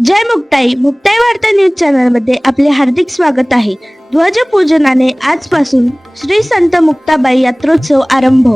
जय मुक्ताई. मुक्ताई वार्ता न्यूज चॅनलमध्ये आपले हार्दिक स्वागत आहे. ध्वजपूजनाने आजपासून श्री संत मुक्ताबाई यात्रोत्सव आरंभ.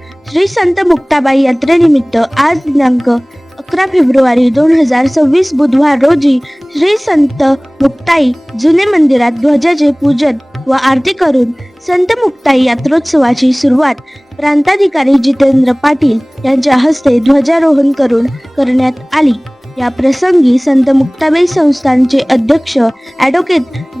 श्री संत मुक्ताबाई यात्रेनिमित्त आज दिनांक अकरा फेब्रुवारी दोन हजार सव्वीस बुधवार रोजी श्री संत मुक्ताई जुने मंदिरात ध्वजाचे पूजन व आरती करून संत मुक्ताई यात्रोत्सवाची सुरुवात प्रांताधिकारी जितेंद्र पाटील यांच्या हस्ते ध्वजारोहण करून करण्यात आली. या प्रसंगी संत मुक्ताबाई संस्थानचे अध्यक्ष ॲडव्होकेट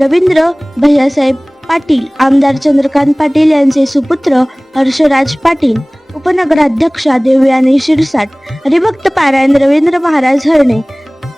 रवींद्र भैयासाहेब पाटील आमदार चंद्रकांत पाटील यांचे सुपुत्र हर्षराज पाटील उपनगराध्यक्षा देवयानी शिरसाट हरिभक्त पारायण रवींद्र महाराज हरणे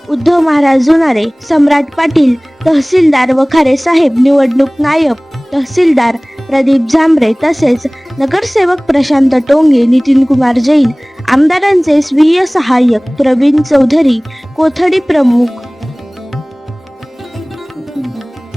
उद्धव महाराज जुनारे सम्राट पाटील तहसीलदार वखारे साहेब निवडणूक नायक तहसीलदार प्रदीप झांबरे तसेच नगरसेवक प्रशांत टोंगे नितीन कुमार जैन आमदारांचे स्वीय सहाय्यक प्रवीण चौधरी कोथडी प्रमुख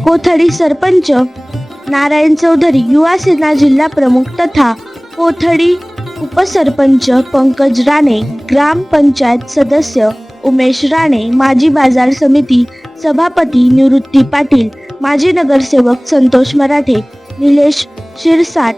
कोथडी सरपंच नारायण चौधरी युवा सेना जिल्हा प्रमुख तथा कोथडी उपसरपंच पंकज राणे ग्रामपंचायत सदस्य उमेश राणे माजी बाजार समिती सभापती निवृत्ती पाटील माजी नगरसेवक संतोष मराठे निलेश शिरसाट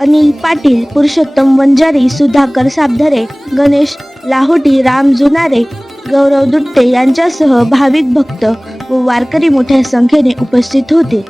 अनिल पाटील पुरुषोत्तम वंजारी सुधाकर साबधरे गणेश लाहोटी राम जुनारे गौरव दुट्टे यांच्यासह भाविक भक्त व वारकरी मोठ्या संख्येने उपस्थित होते.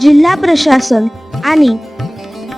जिल्हा प्रशासन आणि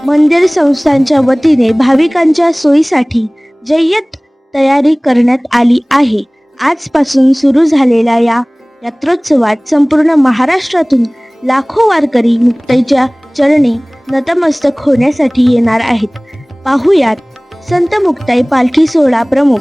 मंदिर संस्थांच्या वतीने भाविकांच्या सोयीसाठी जय्यत तयारी करण्यात आली आहे. आजपासून सुरू झालेल्या या यात्रोत्सवात संपूर्ण महाराष्ट्रातून लाखो वारकरी मुक्ताईच्या चरणी नतमस्तक होण्यासाठी येणार आहेत. पाहुयात संत मुक्ताई पालखी सोहळा प्रमुख.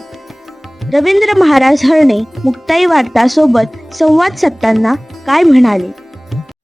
रवींद्र महाराज हरणे मुक्ताई वार्ता सोबत संवाद साधताना काय म्हणाले?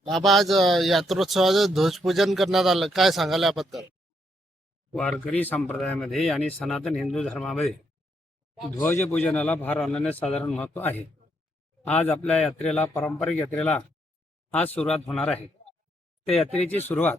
बाबा आज यात्रोत्सवाचं ध्वजपूजन करण्यात आलं. काय सांगाल याबद्दल? वारकरी संप्रदायामध्ये आणि सनातन हिंदू धर्मामध्ये ध्वजपूजनाला फार अनन्य साधारण महत्त्व आहे. आज आपल्या यात्रेला पारंपरिक यात्रेला आज सुरुवात होणार आहे. त्या यात्रेची सुरुवात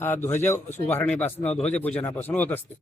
हा ध्वज उभारणीपासून ध्वजपूजनापासून होत असते.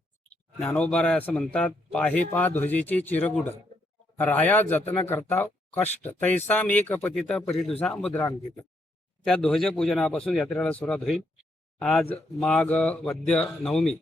ज्ञानोबाराय असं म्हणतात पाहे पा ध्वजेची चिरगुड राया जतन करता कष्ट तैसा मी कपतित परिदुजा मुद्रांकित. त्या ध्वजपूजनापासून यात्रेला सुरुवात होईल. आज माघ वद्य नवमी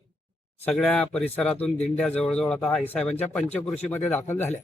सगळ्या परिसरातून दिंड्या जवळजवळ आता आईसाहेबांच्या पंचकृषीमध्ये दाखल झाल्या.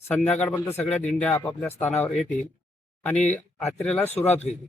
संध्याकाळपर्यंत सगळ्या दिंड्या आपापल्या स्थानावर येतील. आणि यात्रेला सुरुवात होईल.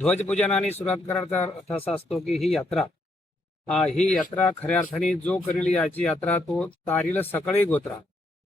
ध्वजपूजनाने सुरुवात करायचा अर्थ असा असतो की ही यात्रा. ही यात्रा खऱ्या अर्थाने जो करील याची यात्रा तो तारील सकाळी गोत्रा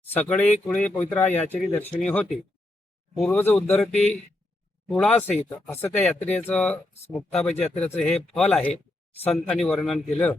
सकाळी कुळे पवित्रा याचेरी दर्शनी होते. पूर्वज उद्धरती कुळासहित असं त्या यात्रेचं मुक्ताबाई यात्रेचं हे फल आहे. संतांनी वर्णन केलं.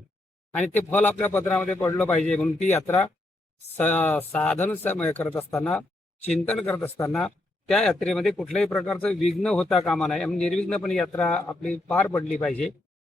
आणि ते फल आपल्या पत्रामध्ये पडलं पाहिजे. म्हणून ती यात्रा स- साधन करत असताना चिंतन करत असताना त्या यात्रेमध्ये कुठल्याही प्रकारचं विघ्न होता कामा नाही निर्विघ्नपणे यात्रा आपली पार पडली पाहिजे.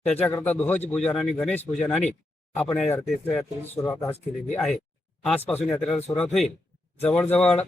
त्याच्याकरता ध्वज पूजन आणि गणेश पूजनाने आपण या यात्रेच्या यात्रेची सुरुवात आज केलेली आहे. आजपासून यात्रेला सुरुवात होईल. जवळजवळ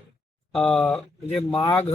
म्हणजे माघ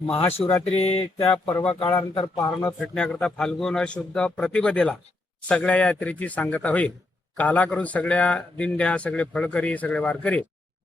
महाशिवरात्रीच्या पर्व काळानंतर पारणं फेटण्याकरता फाल्गुन शुद्ध प्रतिपदेला सगळ्या यात्रेची सांगता होईल. काला करून सगळ्या दिंड्या सगळे फळकरी सगळे वारकरी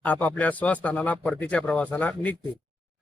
आपापल्या स्वस्थानाला परतीच्या प्रवासाला निघतील.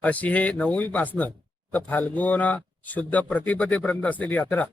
अशी हे नवमीपासनं तर फाल्गुन शुद्ध प्रतिपदेपर्यंत असलेली यात्रा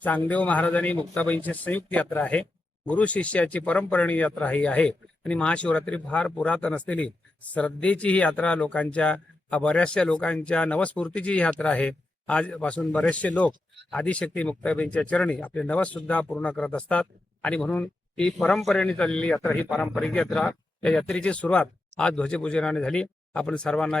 चांगदेव महाराजांनी मुक्ताबाईंची संयुक्त यात्रा आहे. गुरु शिष्याची परंपरेणी यात्रा ही आहे. आणि महाशिवरात्री फार पुरातन असलेली श्रद्धेची ही यात्रा लोकांच्या बऱ्याचशा लोकांच्या नवस्फूर्तीची ही यात्रा आहे. आजपासून बरेचसे लोक आदिशक्ती मुक्ताबाईंच्या चरणी आपले नवस सुद्धा पूर्ण करत असतात. आणि म्हणून ही परंपरेने चाललेली यात्रा ही पारंपरिक यात्रा. या यात्रेची सुरुवात आज ध्वजपूजनाने झाली. आपण सर्वांना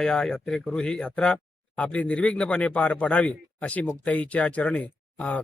या यात्रेकरू ही यात्रा आपली निर्विघ्नपणे पार पडावी अशी मुक्ताईच्या चरणी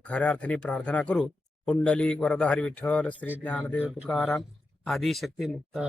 खऱ्या अर्थाने प्रार्थना करू. कुंडली वरदा हरी विठ्ठल श्री ज्ञानदेव तुकाराम आदिशक्ती मुक्ता